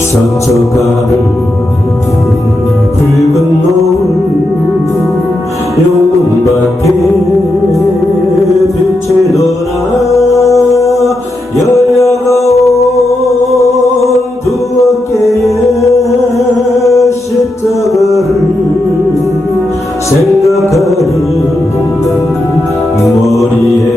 서쪽가를 붉은 노을 영문 밖에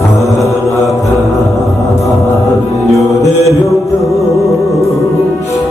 가나간 여대병도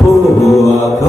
보악한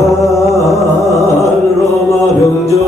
로마 병정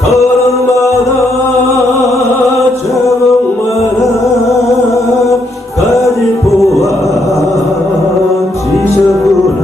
걸음마다 자국마다 가지포와 지셨구나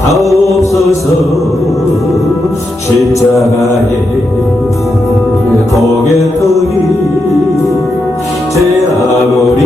하옵소서 십자가에 고개 터기 제 아무리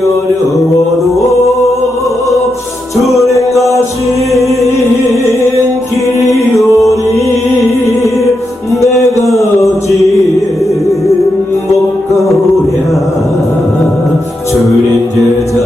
어려워도 주님 가신 길이 오니 내가 어찌 못 가오랴. 주님 제자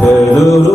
베드로